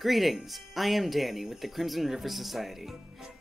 Greetings, I am Danny with the Crimson River Society,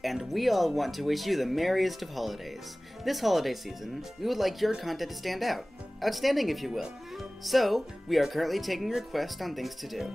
and we all want to wish you the merriest of holidays. This holiday season, we would like your content to stand out. Outstanding, if you will. So, we are currently taking requests on things to do.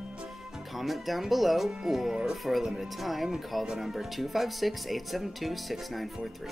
Comment down below, or for a limited time, call the number 256 872 6943.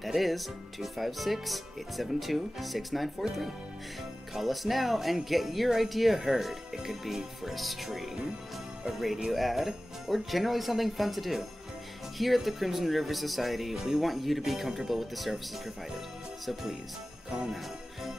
That is 256 872 6943. Call us now and get your idea heard. It could be for a stream, a radio ad, or generally something fun to do. Here at the Crimson River Society, we want you to be comfortable with the services provided. So please, call now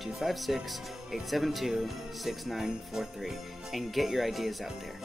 256 872 6943 and get your ideas out there.